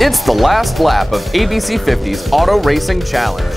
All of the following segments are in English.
It's the last lap of ABC 50's Auto Racing Challenge.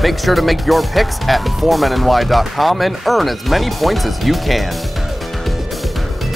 Make sure to make your picks at informnny.com and earn as many points as you can.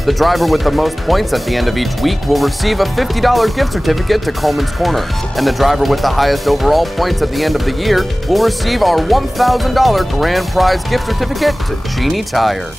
The driver with the most points at the end of each week will receive a $50 gift certificate to Coleman's Corner, and the driver with the highest overall points at the end of the year will receive our $1,000 grand prize gift certificate to Cheney Tire.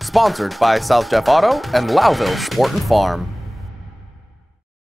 Sponsored by South Jeff Auto and Lowville Sport and Farm.